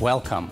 Welcome.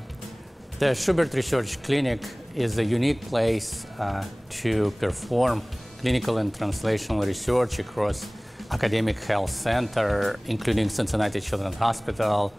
The Schubert Research Clinic is a unique place uh, to perform clinical and translational research across academic health center, including Cincinnati Children's Hospital,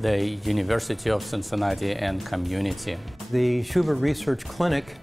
the University of Cincinnati, and community. The Schubert Research Clinic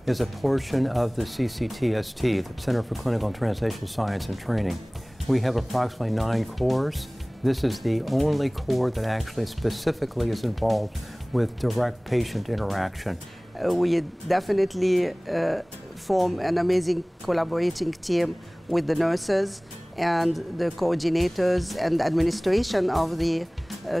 is a portion of the CCTST, the Center for Clinical and Translational Science and Training. We have approximately nine cores. This is the only core that actually specifically is involved with direct patient interaction. Uh, we definitely uh, form an amazing collaborating team with the nurses and the coordinators and administration of the uh,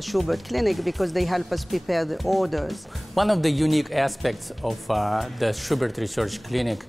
Schubert Clinic because they help us prepare the orders. One of the unique aspects of uh, the Schubert Research Clinic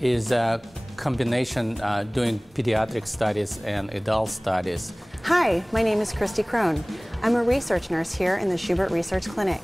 is a combination uh, doing pediatric studies and adult studies. Hi, my name is Christy Cron. I'm a research nurse here in the Schubert Research Clinic.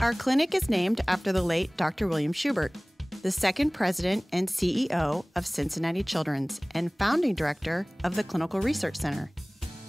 Our clinic is named after the late Dr. William Schubert, the second president and CEO of Cincinnati Children's and founding director of the Clinical Research Center.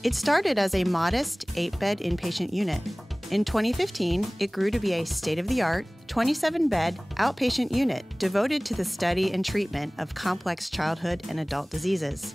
It started as a modest eight bed inpatient unit. In 2015, it grew to be a state of the art, 27 bed outpatient unit devoted to the study and treatment of complex childhood and adult diseases.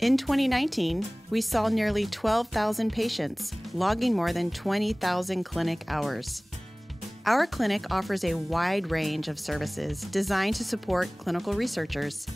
In 2019, we saw nearly 12,000 patients, logging more than 20,000 clinic hours. Our clinic offers a wide range of services designed to support clinical researchers.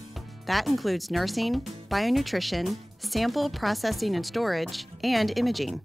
That includes nursing, bionutrition, sample processing and storage, and imaging.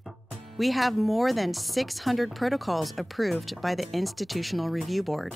We have more than 600 protocols approved by the Institutional Review Board.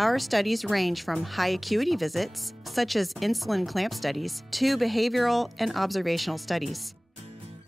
Our studies range from high acuity visits, such as insulin clamp studies, to behavioral and observational studies.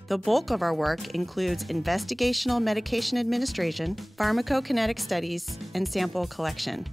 The bulk of our work includes investigational medication administration, pharmacokinetic studies, and sample collection.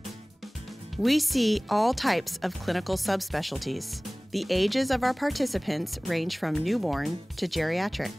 We see all types of clinical subspecialties. The ages of our participants range from newborn to geriatric.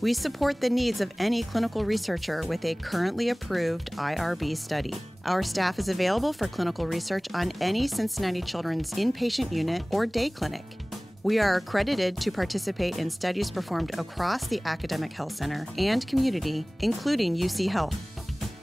We support the needs of any clinical researcher with a currently approved IRB study. Our staff is available for clinical research on any Cincinnati Children's inpatient unit or day clinic. We are accredited to participate in studies performed across the academic health center and community, including UC Health.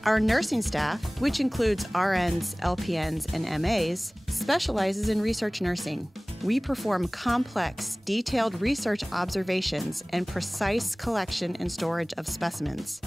Our nursing staff, which includes RNs, LPNs, and MAs, specializes in research nursing. We perform complex, detailed research observations and precise collection and storage of specimens.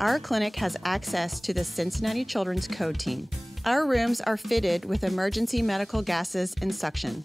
Our clinic has access to the Cincinnati Children's Code Team. Our rooms are fitted with emergency medical gases and suction.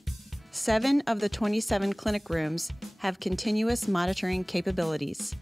Seven of the 27 clinic rooms have continuous monitoring capabilities.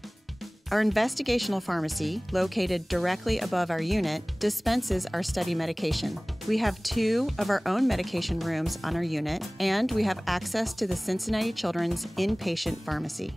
Our investigational pharmacy, located directly above our unit, dispenses our study medication. We have two of our own medication rooms on our unit, and we have access to the Cincinnati Children's inpatient pharmacy.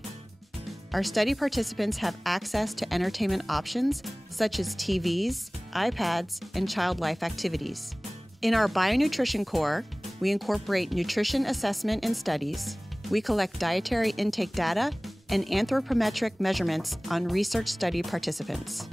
Our study participants have access to entertainment options such as TVs, iPads, and child life activities. In our bionutrition core, we incorporate nutrition assessment and studies. We collect dietary intake data and anthropometric measurements on research study participants.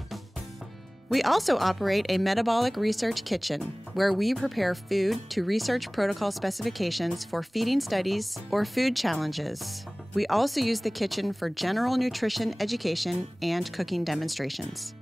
We also operate a metabolic research kitchen where we prepare food to research protocol specifications for feeding studies or food challenges. We also use the kitchen for general nutrition education and cooking demonstrations.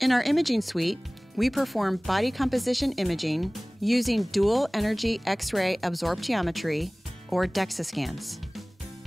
In our imaging suite, we perform body composition imaging using dual energy X ray absorptiometry or DEXA scans.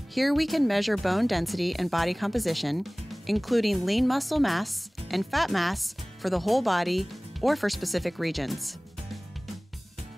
Here we can measure bone density and body composition, including lean muscle mass and fat mass for the whole body or for specific regions.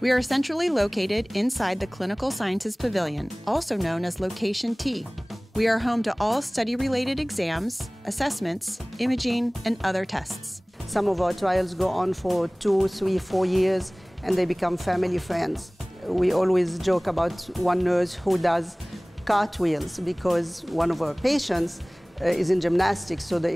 We are centrally located inside the Clinical Sciences Pavilion, also known as Location T. We are home to all study related exams, assessments, imaging, and other tests. Some of our trials go on for two, three, four years, and they become family friends. We always joke about one nurse who does cartwheels because one of our patients uh, is in gymnastics, so they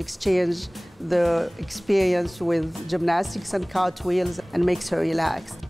exchange the experience with gymnastics and cartwheels and makes her relaxed.